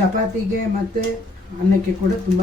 ಚಪಾತಿಗೆ ಮತ್ತು ಅನ್ನಕ್ಕೆ ಕೂಡ ತುಂಬ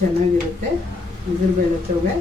ಚೆನ್ನಾಗಿರುತ್ತೆ. ಹೆಸರುಬೇಳೆ ತವೆ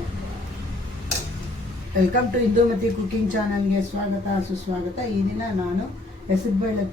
ವೆಲ್ಕಮ್ ಟು ಇಂದುಮತಿ ಕುಕ್ಕಿಂಗ್ ಚಾನಲ್ಗೆ ಸ್ವಾಗತ, ಸುಸ್ವಾಗತ. ಈ ದಿನ ನಾನು ಹೆಸರುಬೇಳೆ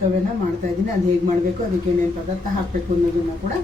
ಮಾಡ್ತಾ ಇದ್ದೀನಿ. ಅದು ಹೇಗೆ ಮಾಡಬೇಕು, ಅದಕ್ಕೆ ಏನೇನು ಪದಾರ್ಥ ಹಾಕಬೇಕು ಅನ್ನೋದನ್ನು ಕೂಡ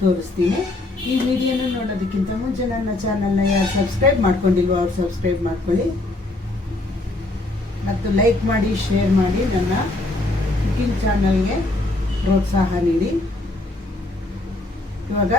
ತೋರಿಸ್ತೀನಿ. ಈ ವಿಡಿಯೋನ ನೋಡೋದಕ್ಕಿಂತ ಮುಂಚೆ ನನ್ನ ಚಾನಲ್ನ ಯಾರು ಸಬ್ಸ್ಕ್ರೈಬ್ ಮಾಡ್ಕೊಂಡಿಲ್ವೋ ಅವ್ರು ಸಬ್ಸ್ಕ್ರೈಬ್ ಮಾಡ್ಕೊಳ್ಳಿ. ಮತ್ತು ಲೈಕ್ ಮಾಡಿ ಶೇರ್ ಮಾಡಿ ನನ್ನ ಕುಕ್ಕಿಂಗ್ ಚಾನಲ್ಗೆ ಪ್ರೋತ್ಸಾಹ ನೀಡಿ. ಇವಾಗ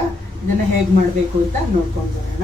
ಇದನ್ನು ಹೇಗೆ ಮಾಡಬೇಕು ಅಂತ ನೋಡ್ಕೊಂಡು ಬರೋಣ.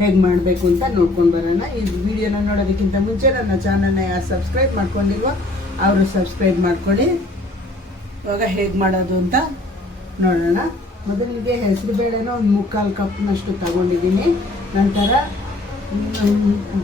ಹೇಗೆ ಮಾಡಬೇಕು ಅಂತ ನೋಡ್ಕೊಂಡು ಬರೋಣ. ಈ ವಿಡಿಯೋನ ನೋಡೋದಕ್ಕಿಂತ ಮುಂಚೆ ನನ್ನ ಚಾನಲ್ನ ಯಾರು ಸಬ್ಸ್ಕ್ರೈಬ್ ಮಾಡ್ಕೊಂಡಿಲ್ವೋ ಅವರು ಸಬ್ಸ್ಕ್ರೈಬ್ ಮಾಡ್ಕೊಳ್ಳಿ. ಇವಾಗ ಹೇಗೆ ಮಾಡೋದು ಅಂತ ನೋಡೋಣ. ಮೊದಲಿಗೆ ಹೆಸರು ಬೇಳೆನ ಒಂದು ಮುಕ್ಕಾಲು ಕಪ್ನಷ್ಟು ತಗೊಂಡಿದ್ದೀನಿ. ನಂತರ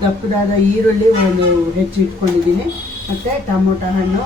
ದಪ್ಪದಾದ ಈರುಳ್ಳಿ ಒಂದು ಹೆಚ್ಚು ಇಟ್ಕೊಂಡಿದ್ದೀನಿ. ಮತ್ತು ಟೊಮೊಟೊ ಹಣ್ಣು,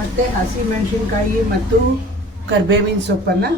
ಮತ್ತು ಹಸಿಮೆಣಸಿನ್ಕಾಯಿ ಮತ್ತು ಕರ್ಬೇವಿನ ಸೊಪ್ಪನ್ನು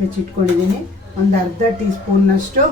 ಹೆಚ್ಚಿಟ್ಕೊಂಡಿದ್ದೀನಿ. ಒಂದು ಅರ್ಧ ಟೀ ಸ್ಪೂನ್ನಷ್ಟು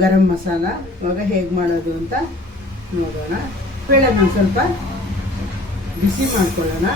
ಗರಂ ಮಸಾಲ. ಇವಾಗ ಹೇಗೆ ಮಾಡೋದು ಅಂತ ನೋಡೋಣ. ಬೇಳೆನ ಸ್ವಲ್ಪ ಬಿಸಿ ಮಾಡ್ಕೊಳ್ಳೋಣ.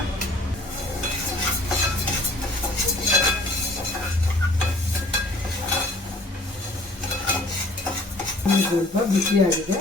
ಸ್ವಲ್ಪ ಬಿಸಿಯಾಗಿದೆ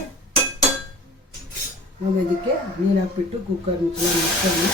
ಇವಾಗ ಇದಕ್ಕೆ ನೀರು ಹಾಕ್ಬಿಟ್ಟು ಕುಕ್ಕರ್ ಮುಚ್ಚಿ ಮುಚ್ಚೋಣ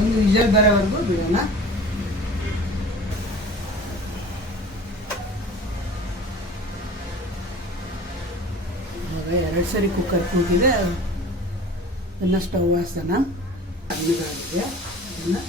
ಒಂದು ವಿಜಲ್ ಬರೋವರೆಗೂ ಬಿಡೋಣ. ಎರಡು ಸರಿ ಕುಕ್ಕರ್ ಕೂಗಿದೆ. ಅದನ್ನು ಸ್ಟವ್ ವಾಸನ ತಣ್ಣಗಾಗಿದೆ ಅದನ್ನು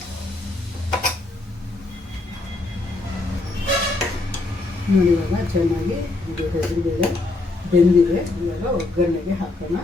ಚೆನ್ನಾಗಿ ಬೆಂದಿದೆ. ಇವಾಗ ಒಗ್ಗರಣೆಗೆ ಹಾಕೋಣ.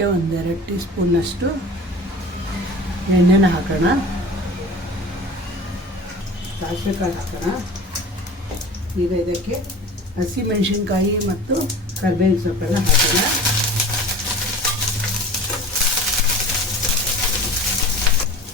ಅದಕ್ಕೆ ಒಂದೆರಡು ಟೀ ಸ್ಪೂನಷ್ಟು ಎಣ್ಣೆನ ಹಾಕೋಣ. ಸಾಸಿವೆ ಕಾಳು ಹಾಕೋಣ. ಈಗ ಇದಕ್ಕೆ ಹಸಿಮೆಣಸಿನ್ಕಾಯಿ ಮತ್ತು ಕರ್ಬೇವಿನ ಸೊಪ್ಪೆಲ್ಲ ಹಾಕೋಣ.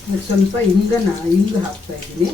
ಮತ್ತು ಸ್ವಲ್ಪ ಹಿಂಗನ ಹಿಂಗು ಹಾಕ್ತಾ ಇದ್ದೀನಿ.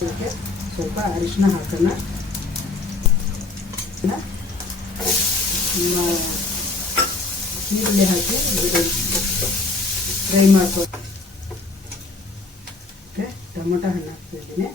ಅದಕ್ಕೆ ಸ್ವಲ್ಪ ಅರಿಶಿನ ಹಾಕೋಣ. ಈರುಳ್ಳಿ ಹಾಕಿ ಫ್ರೈ ಮಾಡ್ಕೊ ಟೊಮೊಟೊ ಹಣ್ಣು ಹಾಕ್ತಿದ್ದೀನಿ.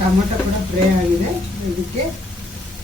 ಟೊಮೊಟೊ ಕೂಡ ಫ್ರೈ ಆಗಿದೆ. ಇದಕ್ಕೆ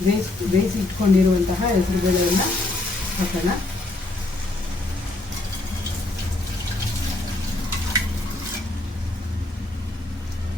ಬೇಯಿಸಿ ಬೇಯಿಸಿ ಇಟ್ಕೊಂಡಿರುವಂತಹ ಹೆಸರುಬೇಳೆಯನ್ನು ಹಾಕೋಣ.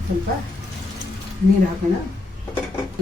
ಸ್ವಲ್ಪ ನೀರು ಹಾಕೋಣ.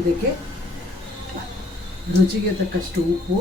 ಇದಕ್ಕೆ ರುಚಿಗೆ ತಕ್ಕಷ್ಟು ಉಪ್ಪು.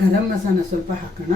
ಗರಂ ಮಸಾಲ ಸ್ವಲ್ಪ ಹಾಕೋಣ.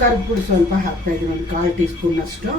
ಖಾರದ ಪುಡಿ ಸ್ವಲ್ಪ ಹಾಕ್ತಾ ಇದ್ದೀನಿ, ಒಂದು ಕಾಲು ಟೀ ಸ್ಪೂನ್ನಷ್ಟು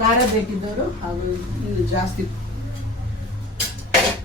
ಖಾರ ಬೇಕಿದ್ದವರು ಹಾಗೂ ಇನ್ನು ಜಾಸ್ತಿ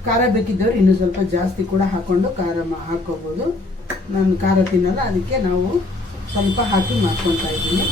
ಖಾರ ಬೇಕಿದ್ದವರು ಇನ್ನೂ ಸ್ವಲ್ಪ ಜಾಸ್ತಿ ಕೂಡ ಹಾಕ್ಕೊಂಡು ಖಾರ ಹಾಕೋಬೋದು. ನಾನು ಖಾರ ತಿನ್ನಲ್ಲ, ಅದಕ್ಕೆ ನಾವು ಸ್ವಲ್ಪ ಹಾಕಿ ಮಾಡ್ಕೊತಾ ಇದ್ದೀನಿ.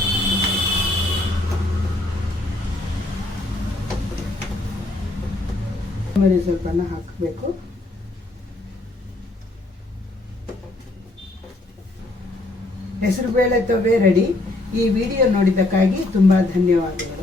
ಕೊತ್ತಂಬರಿ ಸ್ವಲ್ಪನ ಹಾಕಬೇಕು. ಹೆಸರುಬೇಳೆ ತೊವೆ ರೆಡಿ. ಈ ವಿಡಿಯೋ ನೋಡಿದ್ದಕ್ಕಾಗಿ ತುಂಬ ಧನ್ಯವಾದಗಳು.